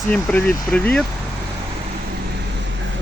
Всім привіт-привіт!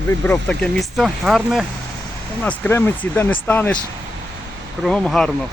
Вибрав таке місце гарне. У нас в Кремниці, де не станеш, кругом гарно.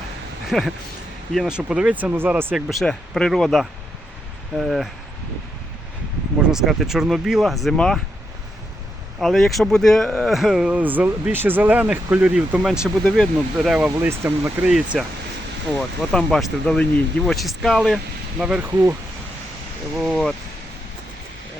Є на що подивитися, ну зараз якби ще природа, е, можна сказати, чорно-біла, зима. Але якщо буде е, більше зелених кольорів, то менше буде видно, дерева в листям накриються. От, от бачите вдалині дівочі скали наверху. От.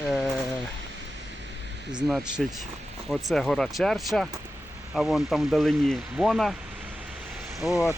Е, значить, оце гора Черча, а вон там вдалині Вона. От.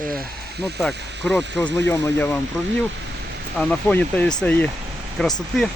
Е, ну так, коротке ознайомлення я вам провів. А на фоні тієї всієї красоти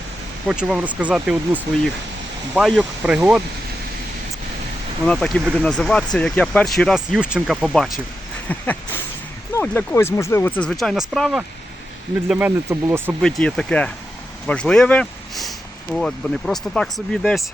хочу вам розказати одну з своїх байок, пригод. Вона так і буде називатися, як я перший раз Ющенка побачив. Ну, для когось, можливо, це звичайна справа. Ну, для мене це було собиття таке важливе. От, бо не просто так собі десь.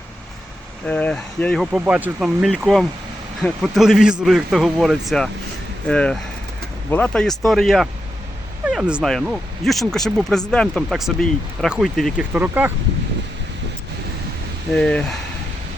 Е, я його побачив там мільком по телевізору, як то говориться. Е, була та історія, ну я не знаю, ну, Ющенко ще був президентом, так собі рахуйте в яких-то роках. Е,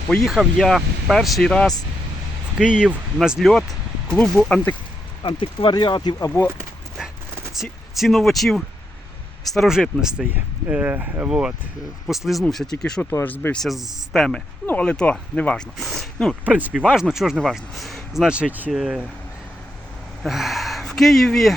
поїхав я перший раз в Київ на зльот клубу антик... антикваріатів або ці... ціновачів старожитностей. Е, вот. Послизнувся тільки що, то аж збився з теми. Ну, але то не важно. Ну, в принципі, важно, чого ж не важно. Значить, е, е, в Києві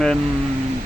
ем,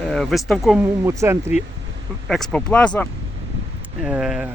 е, в виставковому центрі Експо Плаза е,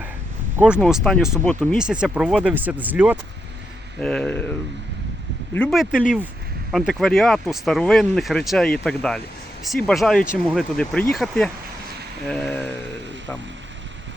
кожну останню суботу місяця проводився зльот е, любителів антикваріату, старовинних речей і так далі. Всі бажаючі могли туди приїхати, е, там,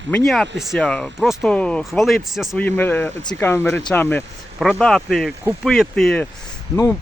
мінятися, просто хвалитися своїми е, цікавими речами, продати, купити. Ну,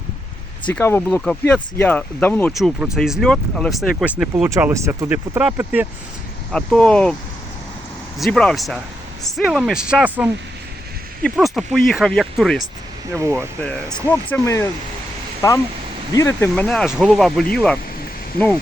цікаво було капець. Я давно чув про цей зльот, але все якось не вийшло туди потрапити. А то зібрався з силами, з часом і просто поїхав як турист. От. е, З хлопцями там, вірите, в мене аж голова боліла. Ну,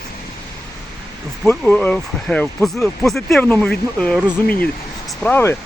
в, по- е, в, е, в в позитивному від, е, розумінні справи.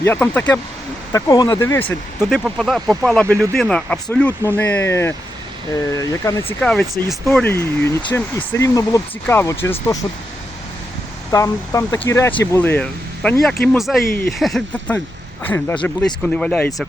Я там таке, такого надивився, туди попада, попала би людина абсолютно не, яка не цікавиться історією, нічим, і все рівно було б цікаво через те, що там, там такі речі були. Та ніякий музей навіть близько не валяється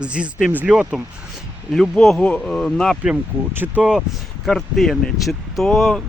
з тим зльотом любого е, напрямку, чи то картини, чи то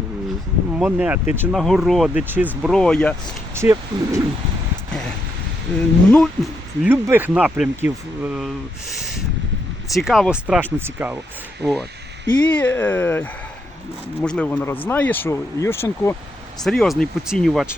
монети, чи нагороди, чи зброя, чи е, ну, любих напрямків. е, Цікаво, страшно цікаво. От. І можливо народ знає, що Ющенко серйозний поцінювач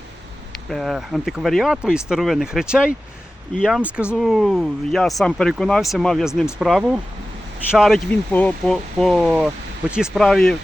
антикваріату і старовинних речей. І я вам скажу, я сам переконався, мав я з ним справу. Шарить він по, по, по, по тій справі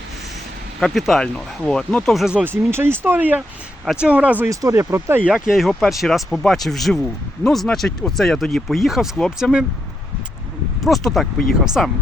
капітально. От. Ну то вже зовсім інша історія. А цього разу історія про те, як я його перший раз побачив вживу. Ну, значить, оце я тоді поїхав з хлопцями. Просто так поїхав сам.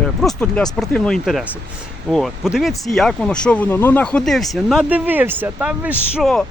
Е, Просто для спортивного інтересу. От. Подивитися, як воно, що воно. Ну находився, надивився, та ви що?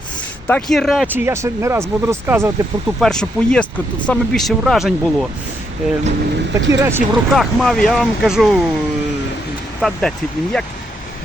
Такі речі, я ще не раз буду розказувати про ту першу поїздку. Тут саме більше вражень було. Ем, Такі речі в руках мав, я вам кажу, та де блін, як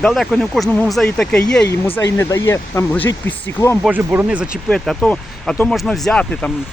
далеко не в кожному музеї таке є, і музей не дає, там лежить під стеклом, боже борони зачепити, а то, а то можна взяти там.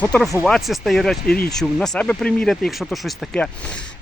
Фотографуватися з тією річчю, на себе приміряти, якщо то щось таке.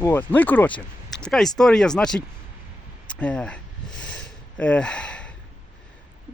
От. Ну і коротше, така історія, значить. Е, е,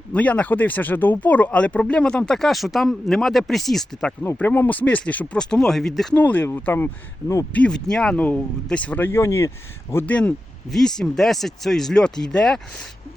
ну, я знаходився вже до упору, але проблема там така, що там нема де присісти. Так, ну, в прямому смислі, щоб просто ноги віддихнули. Там ну, півдня, ну, десь в районі годин 8-10 цей зльот йде.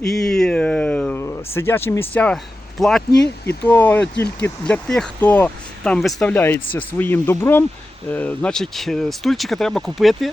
І е, сидячі місця платні, і то тільки для тих, хто там виставляється своїм добром. Е, значить, е, стульчика треба купити.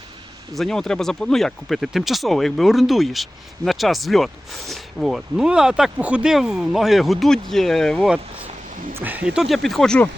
За нього треба заплатити. Ну як купити? Тимчасово, якби орендуєш на час зльоту. От. Ну, а так походив, ноги гудуть. е, От. І тут я підходжу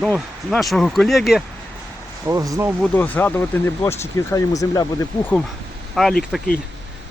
до нашого колеги. О, знову буду згадувати небожчиків, хай йому земля буде пухом. Алік такий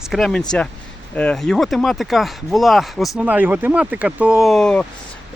з Кременця. Е, Його тематика була, основна його тематика, то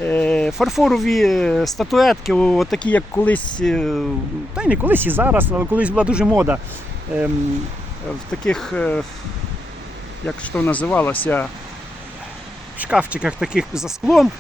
е, фарфорові е, статуетки, такі як колись, та й не колись і зараз, але колись була дуже мода. ем, В таких, як то називалося, в шкафчиках таких за склом.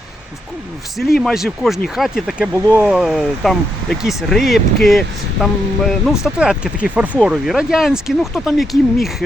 В, селі майже в кожній хаті таке було там якісь рибки, там ну, статуетки такі фарфорові, радянські, ну хто там який міг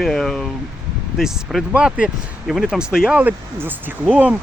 десь придбати. І вони там стояли за стеклом.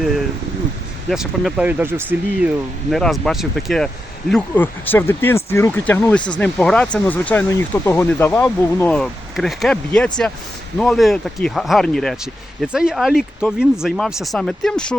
Е, ну, Я ще пам'ятаю, навіть в селі не раз бачив таке люк е, ще в дитинстві, руки тягнулися з ним погратися, але звичайно ніхто того не давав, бо воно крихке, б'ється. Ну але такі гарні речі. І цей Алік, то він займався саме тим, що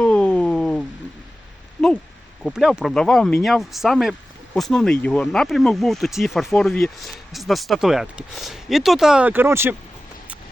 ну, купляв, продавав, міняв. Саме основний його напрямок був то ці фарфорові статуетки. І тут, коротше,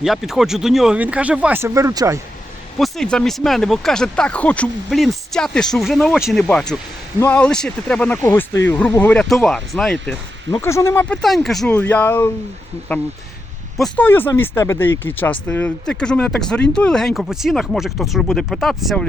я підходжу до нього, він каже: Вася, виручай. Посидь замість мене, бо каже, так хочу, блін, стяти, що вже на очі не бачу. Ну а лишити треба на когось той, грубо говоря, товар, знаєте. Ну кажу, нема питань, кажу, я там постою замість тебе деякий час. Ти, ти кажу, мене так зорієнтуй легенько по цінах, може хтось вже буде питатися,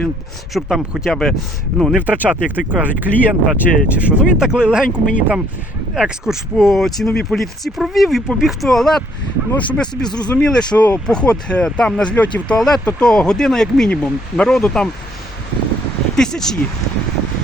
щоб там хоча б ну, не втрачати, як то кажуть, клієнта чи, чи що. Ну він так легенько мені там екскурс по ціновій політиці провів і побіг в туалет. Ну, щоб ви собі зрозуміли, що поход е, там на зльоті в туалет, то, то година як мінімум. Народу там тисячі.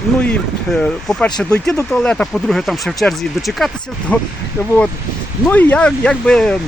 Ну і, е, по-перше, дойти до туалета, по-друге, там ще в черзі дочекатися. То, от. Ну і я якби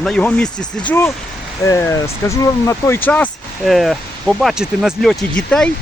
на його місці сиджу. Е, скажу вам, на той час е, побачити на зльоті дітей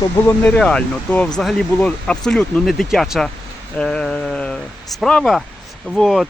то було нереально. То взагалі було абсолютно не дитяча е, справа. От,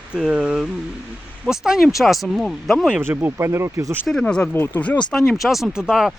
Останнім часом, ну давно я вже був, певне років зо 4 назад був, то вже останнім часом туди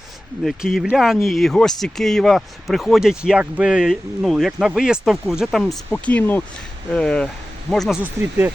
київляні і гості Києва приходять якби, ну, як на виставку, вже там спокійно е, можна зустріти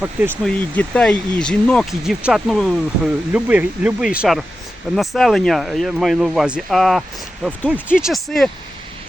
фактично і дітей, і жінок, і дівчат, ну любий, любий шар населення, я маю на увазі. А в, той, в ті часи,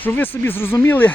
щоб ви собі зрозуміли,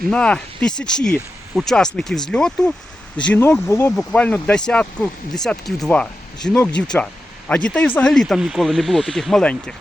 на тисячі учасників зльоту жінок було буквально десятку, десятків два. Жінок, дівчат. А дітей взагалі там ніколи не було таких маленьких.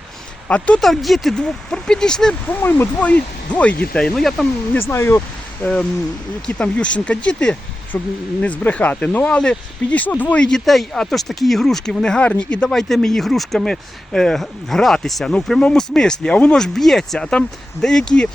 А тут а діти дво, підійшли, по-моєму, двоє, двоє дітей. Ну я там не знаю, ем, які там Ющенка діти, щоб не збрехати. Ну але підійшло двоє дітей, а то ж такі ігрушки, вони гарні, і давайте ми ігрушками е, гратися. Ну в прямому смислі, а воно ж б'ється, а там деякі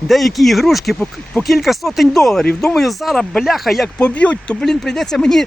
деякі ігрушки по, по кілька сотень доларів. Думаю, зараз бляха, як поб'ють, то блін, прийдеться мені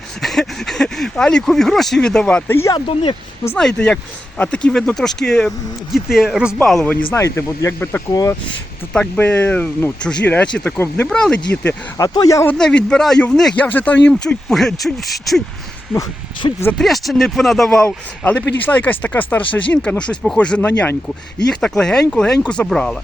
Алікові гроші віддавати. Я до них, ну знаєте, як, а такі, видно, трошки діти розбаловані, знаєте, бо якби такого, то так би ну, чужі речі такого б не брали діти. А то я одне відбираю в них, я вже там їм чуть чуть, чуть ну, чуть затріщини понадавав, але підійшла якась така старша жінка, ну щось похоже на няньку. І їх так легенько-легенько забрала.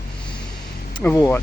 Вот.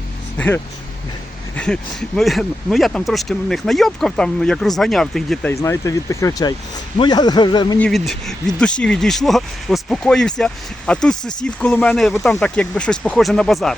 Ну, я, ну я там трошки на них найобкав, там, як розганяв тих дітей, знаєте, від тих речей. Ну я вже мені від, від душі відійшло, успокоївся. А тут сусід коло мене, бо там так якби щось похоже на базар.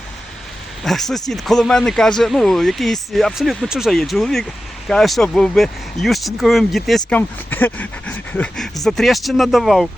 Сусід коло мене каже, ну якийсь абсолютно чужий чоловік, каже, що був би Ющенковим дітиськам затрещин надавав.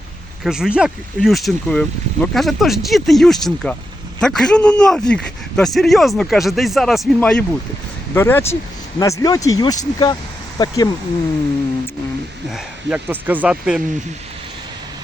Кажу, як Ющенковим? Ну каже, то ж діти Ющенка. Та кажу, ну нафіг. Та серйозно каже, десь зараз він має бути. До речі, на зльоті Ющенка таким, як то сказати,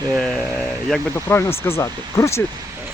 е, як би то правильно сказати. Коротше,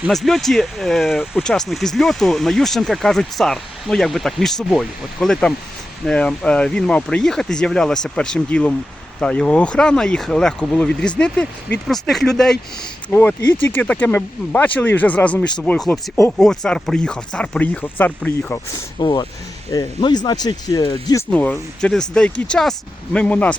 на зльоті е, учасники зльоту на Ющенка кажуть цар. Ну як би так, між собою. От коли там е, він мав приїхати, з'являлася першим ділом та його охрана, їх легко було відрізнити від простих людей. От, і тільки таке ми бачили, і вже зразу між собою хлопці: о, о, цар приїхав, цар приїхав, цар приїхав. От. Е, ну і значить, е, дійсно, через деякий час мимо нас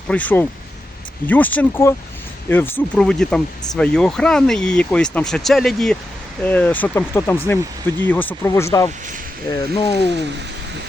пройшов Ющенко е, в супроводі там своєї охрани і якоїсь там ще челяді, що там, хто там з ним тоді його супроводжав. Ну,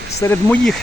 серед моїх.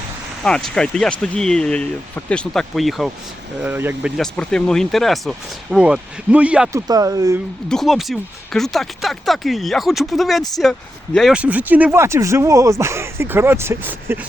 А, чекайте, я ж тоді е, фактично так поїхав е, якби для спортивного інтересу. От. Ну я тут е, до хлопців кажу, так, так, так, і я хочу подивитися. Я його ще в житті не бачив живого. Коротше,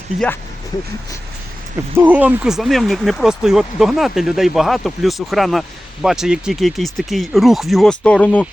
я вдогонку за ним. Не, просто його догнати, людей багато, плюс охрана бачить, як тільки якийсь такий рух в його сторону.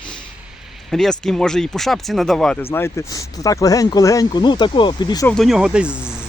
Різкий може і по шапці надавати, знаєте, то так легенько-легенько, ну тако, підійшов до нього десь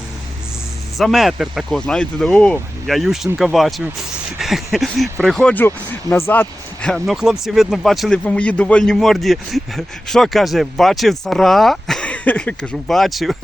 за метр тако, знаєте, о, я Ющенка бачив. Приходжу назад, ну хлопці, видно, бачили по моїй довольній морді. Що каже, бачив цара? Кажу, бачив.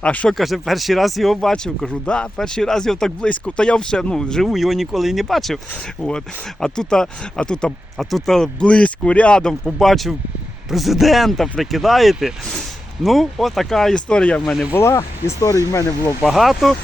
А що каже, перший раз його бачив? Кажу, да, перший раз його так близько. Та я вже ну, живу, його ніколи не бачив. От. А тут, а, а тут, а тут близько, рядом побачив президента, прикидаєте. Ну, от така історія в мене була. Історій в мене було багато.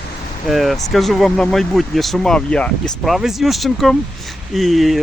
Е, скажу вам на майбутнє, що мав я і справи з Ющенком, і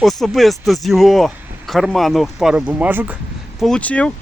особисто з його карману пару бумажок отримав.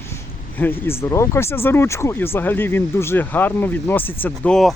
І здоровкався за ручку, і взагалі він дуже гарно відноситься до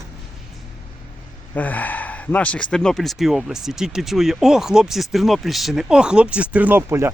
е, наших з Тернопільської області. Тільки чує, о, хлопці з Тернопільщини, о, хлопці з Тернополя.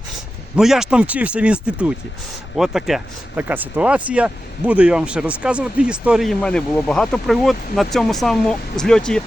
Ну я ж там вчився в інституті. От таке, така ситуація. Буду я вам ще розказувати історії. У мене було багато пригод на цьому самому зльоті.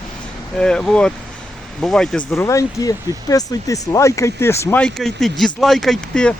Е, от. Бувайте здоровенькі, підписуйтесь, лайкайте, шмайкайте, дізлайкайте.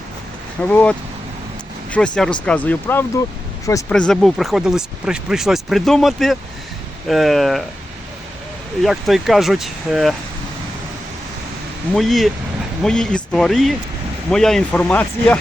От. Щось я розказую правду, щось призабув, приходилось, при- прийшлось придумати. Е, як то й кажуть, е, мої, мої історії, моя інформація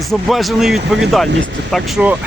з обмеженою відповідальністю. Так що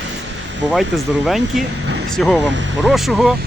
бувайте здоровенькі, всього вам хорошого,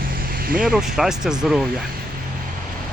миру, щастя, здоров'я.